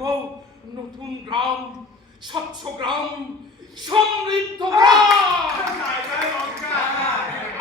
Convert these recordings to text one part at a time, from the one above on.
করব নতুন গ্রাম, স্বচ্ছ গ্রাম, সমৃদ্ধ গ্রাম।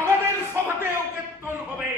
আমাদের সভাতেও কীর্তন হবে।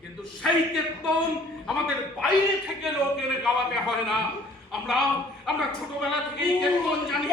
কিন্তু সেই কীর্তন আমাদের বাইরে থেকে লোকের গাওয়াতে হয় না। আমরা আমরা ছোটবেলা থেকেই কীর্তন জানি।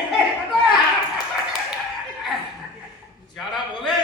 যারা বলে,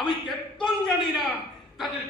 আমি কীর্তন জানি না, তাদের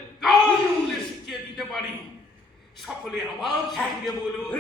সকলে আমার হ্যাঁ। সঙ্গে বলুন।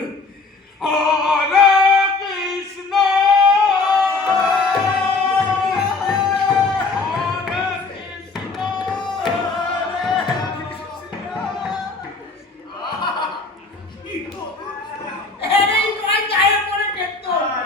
কৃষ্ণ।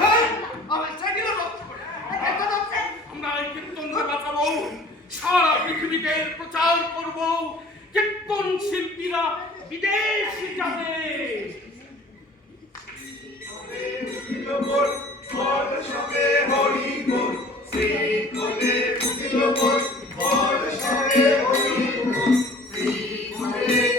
হ্যাঁ। সারা পৃথিবীতে প্রচার করব। কীর্তন শিল্পীরা que deixe de haver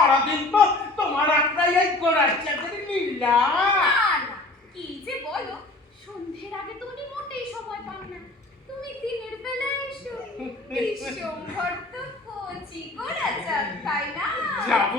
সারাদিন তো তোমার একটাই এই গোড়ার চাকরি লীলা না না কি যে বলো? সন্ধ্যের আগে তো উনি মোটেই সময় পান না। তুমি দিনের বেলা এসো। বিশ্বম্ভর তো কচি গোড়া চাঁদ তাই না? যাব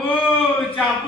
যাব।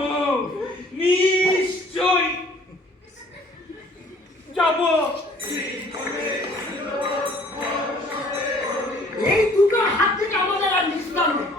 নিশ্চয় যাব এই দুটো হাত থেকে আমাদের আর নিস্তার নেই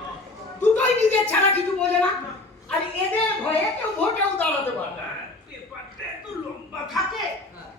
দুটোই নিজের ছাড়া কিছু বোঝে না আর এদের ভয়ে কেউ ভোটেও দাঁড়াতে পারে না পেপারটা এত লম্বা থাকে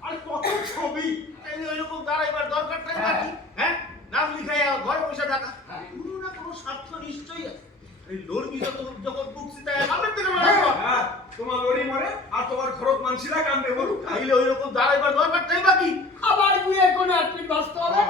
আর কত ছবি তাই ওইরকম দাঁড়াইবার দরকারটাই বা কি হ্যাঁ নাম লিখাই ঘরে বসে থাকা কোনো না কোনো স্বার্থ নিশ্চয়ই আছে এই লড়বি যত যখন বুকছি তাই সামনের থেকে লড়াই হ্যাঁ, তোমার লড়ি মরে আর তোমার খরচ মানসিরা কান্দে বলুক তাইলে ওইরকম দাঁড়াইবার দরকারটাই বা কি? আবার বিয়ের কোনো একদিন বাঁচতে হবে?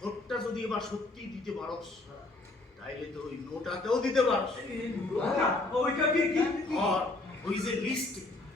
ভোটটা যদি এবার সত্যি দিতে পারস তাইলে তো ওই নোটাতেও দিতে পারস। ওইটা কি কি? আর ওই যে লিস্ট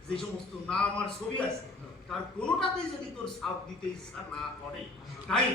যে সমস্ত নাম আর ছবি আছে তার কোনোটাতে যদি তোর সাপ দিতে ইচ্ছা না করে তাই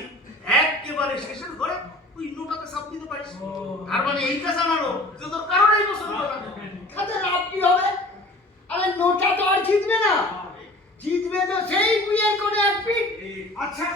একেবারে শেষের ঘরে ওই নোটাতে সাপ দিতে পারিস। তার মানে এইটা জানানো যে তোর কারণেই পছন্দ না তাতে লাভ কি হবে আরে নোটা তো আর জিতবে না জিতবে তো সেই বিয়ের কোনো এক আচ্ছা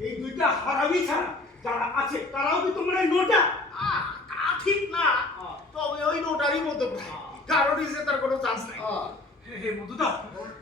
এই দুইটা হারামি ছাড়া যারা আছে তারাও কি তোমরা নোটা? তা ঠিক না। তবে ওই নোটারই মতো কারণ হিসেবে তার কোনো চান্স নাই। হে মধুদা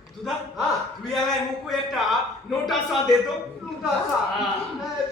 মধুদা হ্যাঁ তুই আগায় মুকু একটা নোটা চা দে তো। নোটা চা?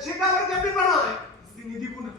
সেটা আবার কেমনি বানায় চিনি দিব না।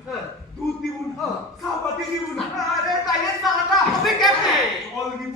দুধ দিব না। চাপাতি দিব না। আরে তাইলে চাটা হবে কেমনে? জল দিব।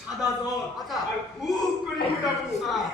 সাদা জল। আচ্ছা। আর খুব করে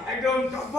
একদম টপ